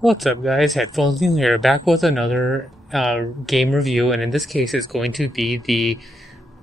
What's up, guys? Headphones Neil here, back with another uh, game review, and in this case, it's going to be the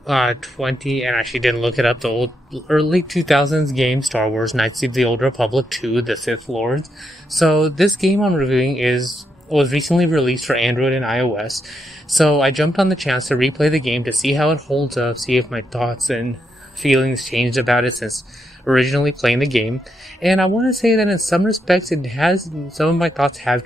uh, 20, and I actually didn't look it up, the old early 2000s game Star Wars Knights of the Old Republic 2, The Sith Lords. So this game I'm reviewing is was recently released for Android and iOS. So I jumped on the chance to replay the game to see how it holds up, see if my thoughts and feelings changed about it since originally playing the game. And I want to say that in some respects it has, some of my thoughts have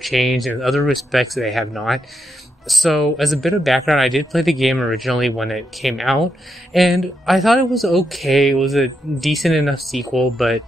changed, and in other respects they have not. So, as a bit of background, I did play the game originally when it came out, and I thought it was okay. It was a decent enough sequel, but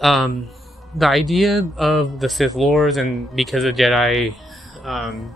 um, the idea of the Sith Lords and because the Jedi um,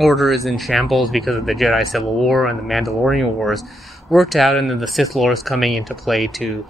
Order is in shambles because of the Jedi Civil War and the Mandalorian Wars worked out, and then the Sith Lords coming into play to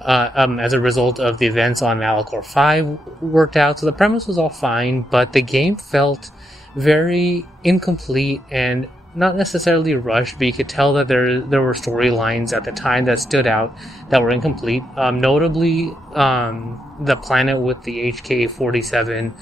uh, um, as a result of the events on Malachor 5 worked out. So the premise was all fine, but the game felt very incomplete and not necessarily rushed, but you could tell that there there were storylines at the time that stood out that were incomplete. Um, notably, um, the planet with the HK47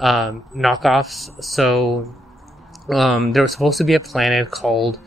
um, knockoffs. So um, there was supposed to be a planet called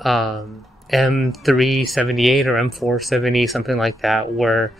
um, M378 or M470, something like that, where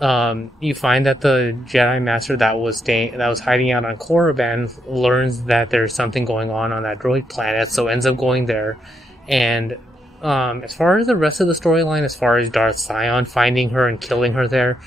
um, you find that the Jedi Master that was staying, that was hiding out on Korriban learns that there's something going on on that droid planet, so ends up going there. And um, as far as the rest of the storyline, as far as Darth Sion finding her and killing her there,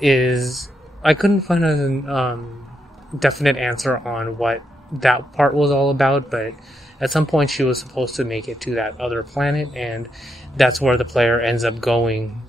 is I couldn't find a um, definite answer on what that part was all about, but at some point she was supposed to make it to that other planet, and that's where the player ends up going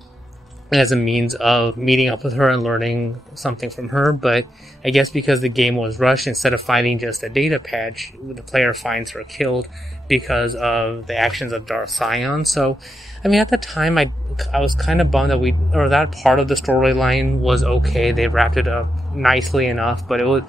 as a means of meeting up with her and learning something from her. But I guess because the game was rushed, instead of finding just a data patch, the player finds her killed because of the actions of Darth Sion. So, I mean, at the time, I I was kind of bummed that we or that part of the storyline was okay. They wrapped it up nicely enough, but it was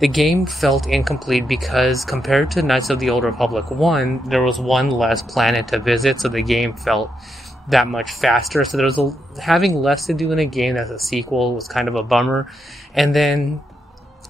the game felt incomplete because compared to Knights of the Old Republic 1, there was one less planet to visit, so the game felt that much faster. So there was a, having less to do in a game that's a sequel was kind of a bummer. And then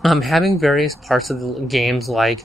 um, having various parts of the games like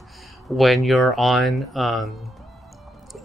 when you're on um,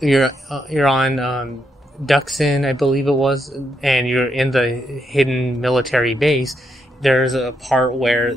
you're uh, you're on um, Dxun, I believe it was, and you're in the hidden military base. There's a part where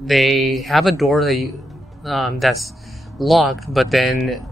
they have a door that you, um, that's locked, but then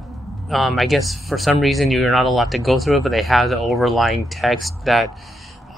um, I guess for some reason you're not allowed to go through it, but they have the overlying text that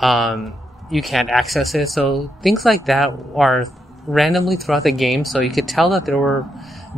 um, you can't access it. So things like that are randomly throughout the game. So you could tell that there were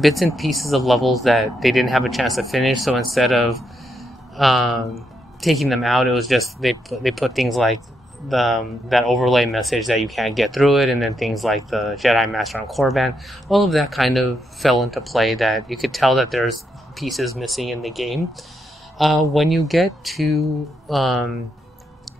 bits and pieces of levels that they didn't have a chance to finish. So instead of um, taking them out, it was just they put, they put things like the, um, that overlay message that you can't get through it, and then things like the Jedi Master on Korriban, all of that kind of fell into play. That you could tell that there's pieces missing in the game. Uh, when you get to um,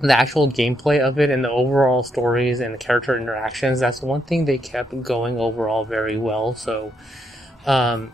the actual gameplay of it and the overall stories and the character interactions, that's one thing they kept going overall very well. So um,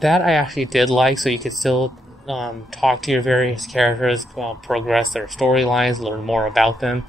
that I actually did like. So you could still um, talk to your various characters, uh, progress their storylines, learn more about them.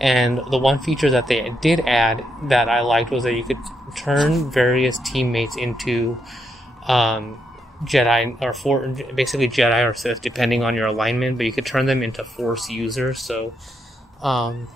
And the one feature that they did add that I liked was that you could turn various teammates into um, Jedi or for basically Jedi or Sith, depending on your alignment. But you could turn them into Force users. So um,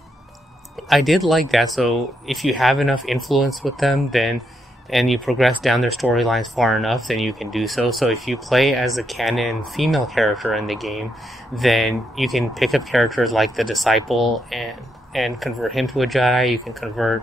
I did like that. So if you have enough influence with them, then and you progress down their storylines far enough, then you can do so. So if you play as a canon female character in the game, then you can pick up characters like the Disciple and and convert him to a Jedi. You can convert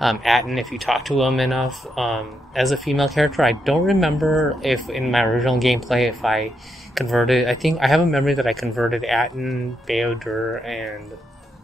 um, Atton if you talk to him enough um, as a female character. I don't remember if in my original gameplay if I converted. I think I have a memory that I converted Atton, Bao-Dur, and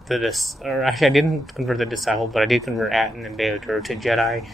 the dis- or actually I didn't convert the disciple, but I did convert Atton and Bao-Dur to Jedi.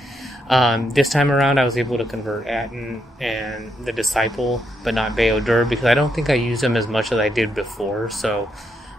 Um, this time around, I was able to convert Atton and the disciple, but not Bao-Dur because I don't think I used them as much as I did before. So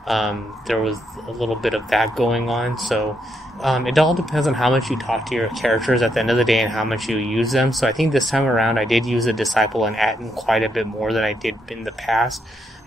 um, there was a little bit of that going on. So um, it all depends on how much you talk to your characters at the end of the day and how much you use them. So I think this time around, I did use the disciple and Atton quite a bit more than I did in the past.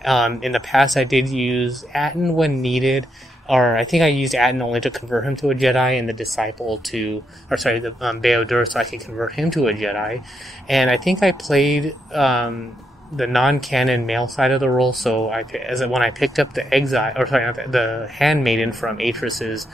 Um, in the past, I did use Atton when needed or I think I used Atton only to convert him to a Jedi, and the disciple to, or sorry, the um, Bao-Dur, so I could convert him to a Jedi. And I think I played um, the non-canon male side of the role. So I, as when I picked up the exile, or sorry, the, the handmaiden from Atris's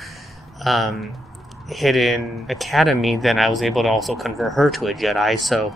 um, hidden academy, then I was able to also convert her to a Jedi. So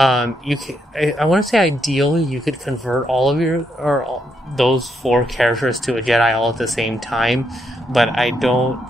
um, you can, I, I want to say ideally you could convert all of your or all, those four characters to a Jedi all at the same time, but I don't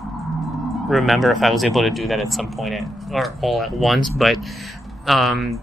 remember if I was able to do that at some point at, or all at once. But um,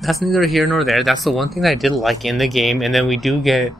that's neither here nor there. That's the one thing that I did like in the game, and then we do get.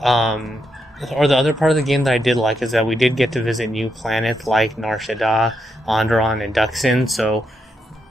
Um, or the other part of the game that I did like is that we did get to visit new planets like Nar Shaddaa, Onderon, and Dxun. So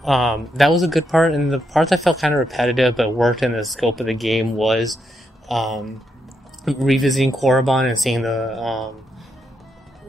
um, that was a good part, and the parts I felt kind of repetitive but worked in the scope of the game was um, revisiting Korriban and seeing the um,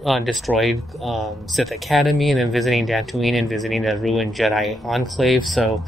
uh, destroyed um, Sith Academy, and then visiting Dantooine and visiting the ruined Jedi Enclave. So,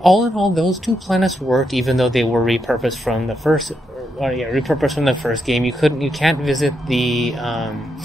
all in all, those two planets worked, even though they were repurposed from the first. Or, yeah, repurposed from the first game. You couldn't, you can't visit the um,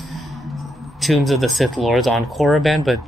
tombs of the Sith Lords on Korriban, but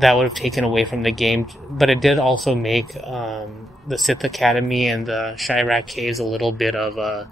that would have taken away from the game, but it did also make um, the Sith Academy and the Shyrack Caves a little bit of a,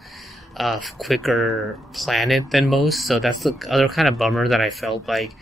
a, quicker planet than most. So that's the other kind of bummer that I felt like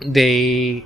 they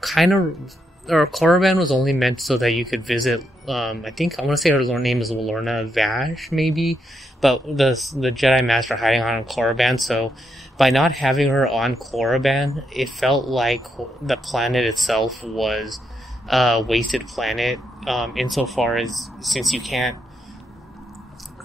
kind of or Korriban was only meant so that you could visit. Um, I think I want to say her name is Lorna Vash, maybe, but the the Jedi Master hiding on Korriban. So by not having her on Korriban, it felt like the planet itself was a wasted planet. Um, insofar as since you can't,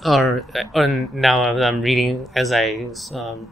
or, or now I'm reading as I um,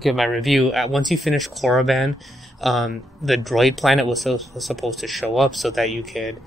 give my review. Once you finish Korriban, um, the droid planet was, so, supposed to show up so that you could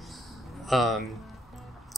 um,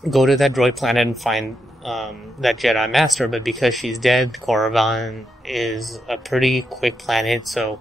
go to that droid planet and find um, that Jedi Master, but because she's dead, Korriban is a pretty quick planet. So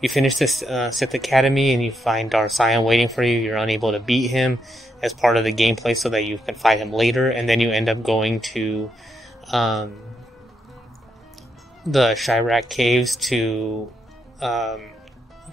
you finish this uh, Sith Academy and you find Darth Sion waiting for you. You're unable to beat him as part of the gameplay, so that you can fight him later, and then you end up going to um, the Shyrack Caves to um,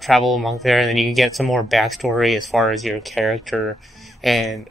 travel among there, and then you can get some more backstory as far as your character and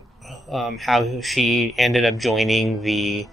um, how she ended up joining the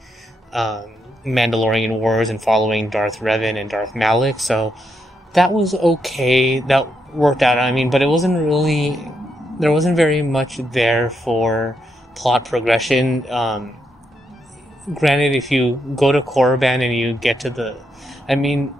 um, Mandalorian Wars and following Darth Revan and Darth Malak. So that was okay. That worked out. I mean, but it wasn't really. There wasn't very much there for plot progression. Um, granted, if you go to Korriban and you get to the, I mean,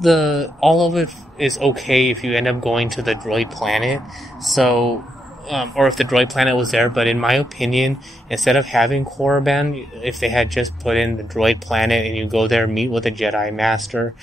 the all of it is okay if you end up going to the droid planet. So um, or if the droid planet was there. But in my opinion, instead of having Korriban, if they had just put in the droid planet and you go there, meet with a Jedi Master,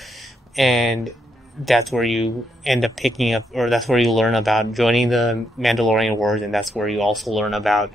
and that's where you end up picking up, or that's where you learn about joining the Mandalorian Wars, and that's where you also learn about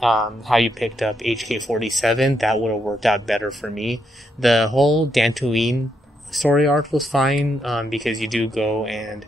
um, how you picked up HK47. That would have worked out better for me. The whole Dantooine story arc was fine um, because you do go and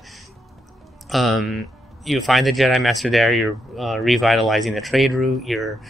um, you find the Jedi Master there. You're uh, revitalizing the trade route. You're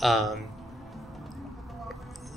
um,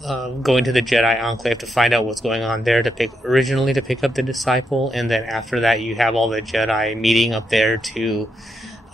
uh, going to the Jedi Enclave to find out what's going on there. To pick originally to pick up the disciple, and then after that, you have all the Jedi meeting up there to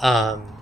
um,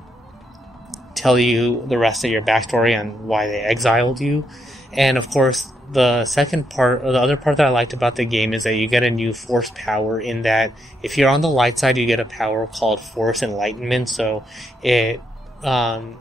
tell you the rest of your backstory on why they exiled you. And of course, the second part, or the other part that I liked about the game is that you get a new force power in that if you're on the light side, you get a power called Force Enlightenment. So it um,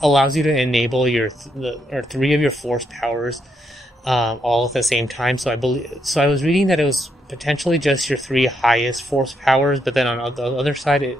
allows you to enable your th- the, or three of your force powers um, all at the same time. So I believe, so I was reading that it was potentially just your three highest force powers, but then on the other side, it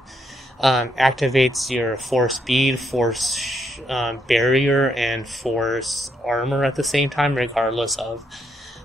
um, activates your force speed, force um, barrier, and force armor at the same time, regardless of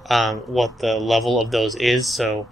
um, what the level of those is. So,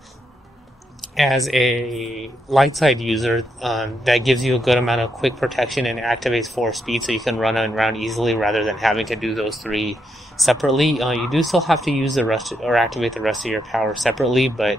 as a light side user, um, that gives you a good amount of quick protection and activates force speed, so you can run around easily rather than having to do those three separately. Uh, you do still have to use the rest or activate the rest of your power separately, but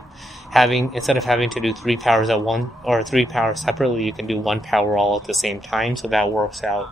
having instead of having to do three powers at one or three powers separately, you can do one power all at the same time. So that works out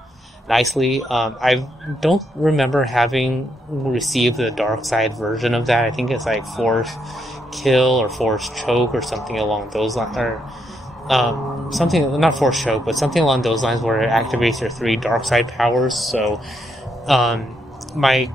nicely. Um, I don't remember having received the dark side version of that. I think it's like force kill or force choke or something along those lines, or um, something not force choke, but something along those lines where it activates your three dark side powers. So. Um, my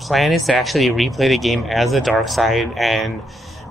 plan is to actually replay the game as a dark side and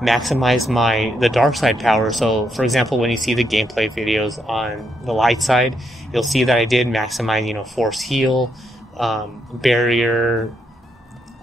maximize my the dark side power. So, for example, when you see the gameplay videos on the light side, you'll see that I did maximize, you know, force heal, um, barrier,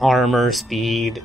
armor, speed,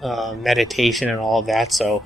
uh, meditation, and all of that. So,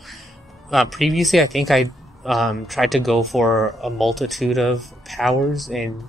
uh, previously, I think I um, tried to go for a multitude of powers, and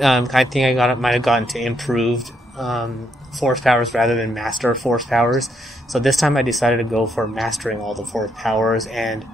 um, I think I got might have gotten to improved um, force powers rather than master force powers. So this time I decided to go for mastering all the force powers and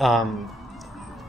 um,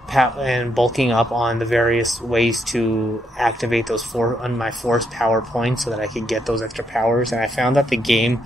and bulking up on the various ways to activate those four on my force power points so that I could get those extra powers. And I found that the game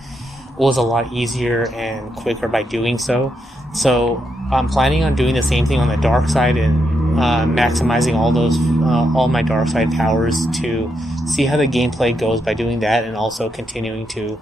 was a lot easier and quicker by doing so. So I'm planning on doing the same thing on the dark side and uh, maximizing all those uh, all my dark side powers to see how the gameplay goes by doing that, and also continuing to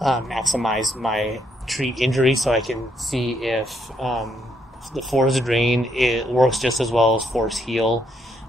uh, maximize my treat injury so I can see if um, the force drain it works just as well as force heal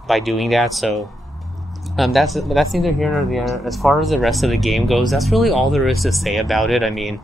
by doing that. So um, that's that's neither here nor there. As far as the rest of the game goes, that's really all there is to say about it. I mean,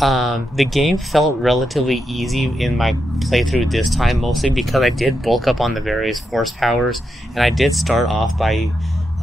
um, the game felt relatively easy in my playthrough this time, mostly because I did bulk up on the various force powers, and I did start off by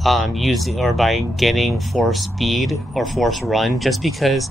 um, using or by getting force speed or force run, just because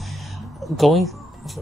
going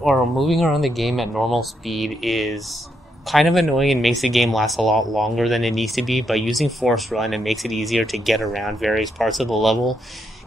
or moving around the game at normal speed is kind of annoying and makes the game last a lot longer than it needs to be. But using force run, it makes it easier to get around various parts of the level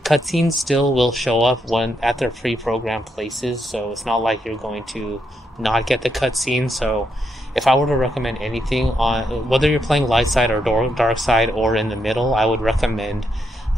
cutscenes still will show up when at their pre-programmed places, so it's not like you're going to not get the cutscene. So, if I were to recommend anything on whether you're playing light side or dark side or in the middle, I would recommend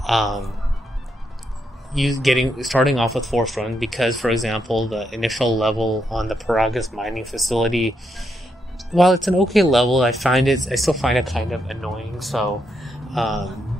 um, you getting starting off with Force Run because, for example, the initial level on the Peragus mining facility, while it's an okay level, I find it I still find it kind of annoying. So, um,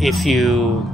if you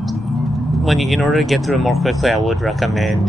when you, in order to get through it more quickly, I would recommend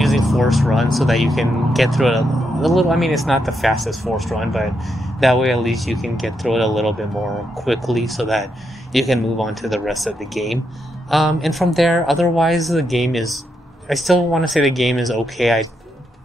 using force run so that you can get through it a, a, little. I mean, it's not the fastest force run, but that way at least you can get through it a little bit more quickly so that you can move on to the rest of the game. Um, and from there, otherwise, the game is. I still want to say the game is okay. I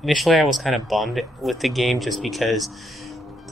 initially I was kind of bummed with the game just because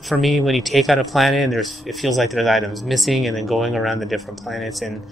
for me when you take out a planet and there's it feels like there's items missing and then going around the different planets and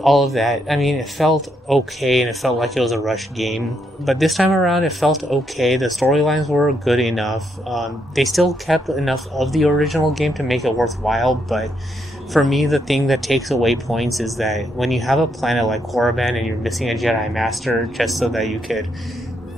all of that. I mean, it felt okay and it felt like it was a rush game. But this time around, it felt okay. The storylines were good enough. Um, they still kept enough of the original game to make it worthwhile. But for me, the thing that takes away points is that when you have a planet like Korriban and you're missing a Jedi Master just so that you could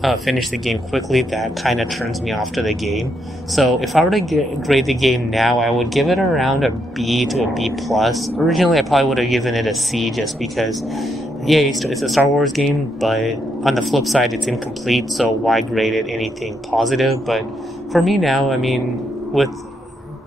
uh, finish the game quickly, that kind of turns me off to the game. So if I were to grade the game now, I would give it around a B to a B plus. Originally, I probably would have given it a C just because, yeah, it's a Star Wars game, but on the flip side, it's incomplete. So why grade it anything positive? But for me now, I mean, with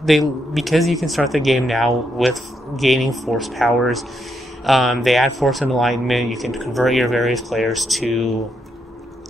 they because you can start the game now with gaining force powers. Um, they add Force Enlightenment. You can convert your various players to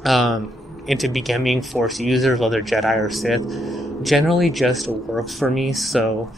um, into becoming Force users, whether Jedi or Sith, generally just works for me. So,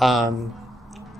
um,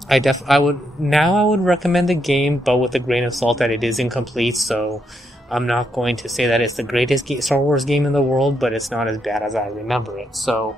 I def I would now I would recommend the game, but with a grain of salt that it is incomplete. So, I'm not going to say that it's the greatest Star Wars game in the world, but it's not as bad as I remember it. So,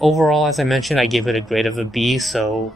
overall, as I mentioned, I give it a grade of a B. So,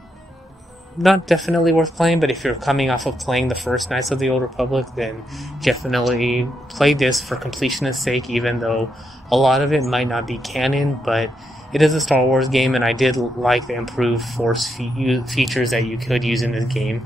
not definitely worth playing, but if you're coming off of playing the first Knights of the Old Republic, then definitely play this for completionist sake, even though a lot of it might not be canon, but it is a Star Wars game, and I did like the improved Force fe- features that you could use in this game,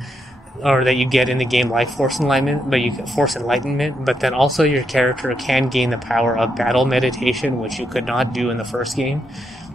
or that you get in the game, like Force Enlightenment, but you Force Enlightenment. But then also your character can gain the power of battle meditation, which you could not do in the first game.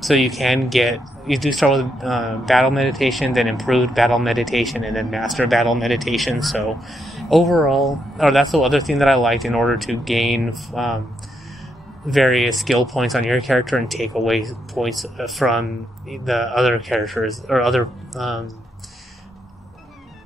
So you can get, you do start with uh, battle meditation, then improved battle meditation, and then master battle meditation. So overall, or that's the other thing that I liked in order to gain um, various skill points on your character and take away points from the other characters or other um,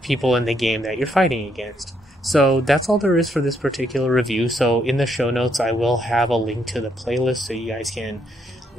people in the game that you're fighting against. So that's all there is for this particular review. So in the show notes, I will have a link to the playlist so you guys can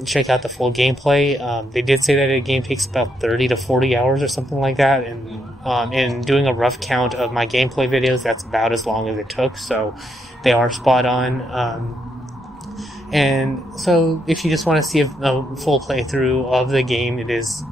check out the full gameplay. Um, they did say that a game takes about 30 to 40 hours or something like that. And um, in doing a rough count of my gameplay videos, that's about as long as it took. So they are spot on. Um, and so if you just want to see a, a full playthrough of the game, it is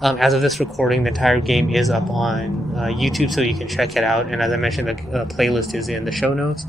um, as of this recording, the entire game is up on uh, YouTube, so you can check it out. And as I mentioned, the uh, playlist is in the show notes.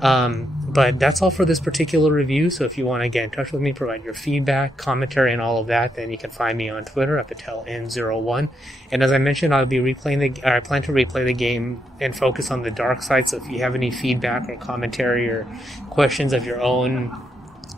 Um, but that's all for this particular review. So if you want to get in touch with me, provide your feedback, commentary, and all of that, then you can find me on Twitter at PatelN01. And as I mentioned, I'll be replaying the. I plan to replay the game and focus on the dark side. So if you have any feedback or commentary or questions of your own,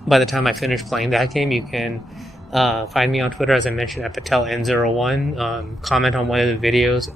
by the time I finish playing that game, you can uh, find me on Twitter, as I mentioned, at PatelN01. Um, comment on one of the videos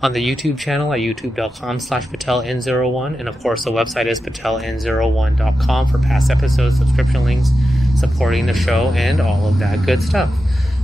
on the YouTube channel at youtube.com slash PatelN01. And of course, the website is PatelN01.com for past episodes, subscription links, supporting the show, and all of that good stuff.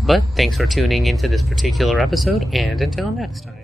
But thanks for tuning into this particular episode, and until next time.